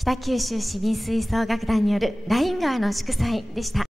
北九州市民吹奏楽団によるライン川の祝祭でした。